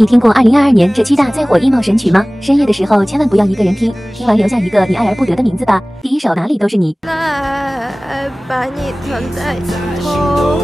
你听过二零二二年这七大最火 emo 神曲吗？深夜的时候千万不要一个人听，听完留下一个你爱而不得的名字吧。第一首哪里都是你。来把你藏在心头，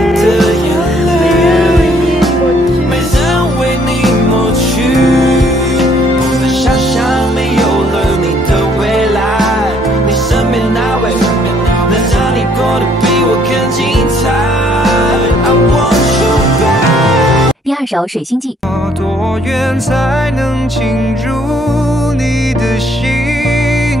首水星记。多远才能进入你的心？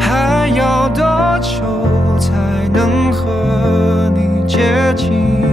还要多久才能和你接近？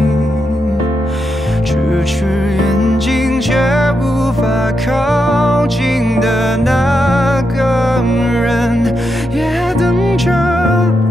咫尺远近却无法靠近的那个人，也等着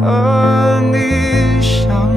和你相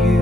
遇。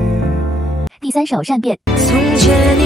第三首善变。从前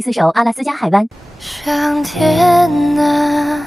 第四首阿拉斯加海湾。上天啊，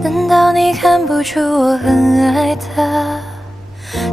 难道你看不出我很爱他？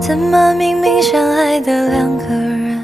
怎么明明相爱的两个人，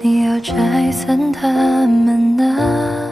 你要拆散他们呢？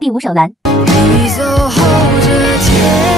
第五首蓝。你走后，这天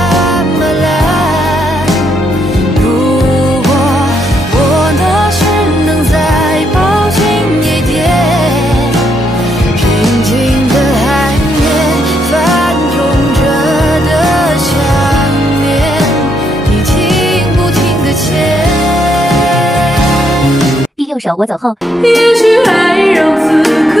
第六首我走后。也许爱让此刻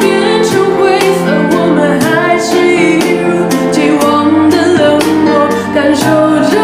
变成灰色，我们还是一如既往的冷漠，感受着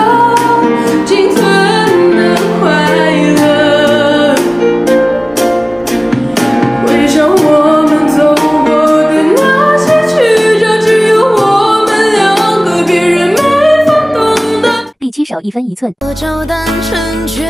仅存的快乐。回想我们走过的那些曲折，只有我们两个，别人没法懂得。第七首一分一寸。我就单成全。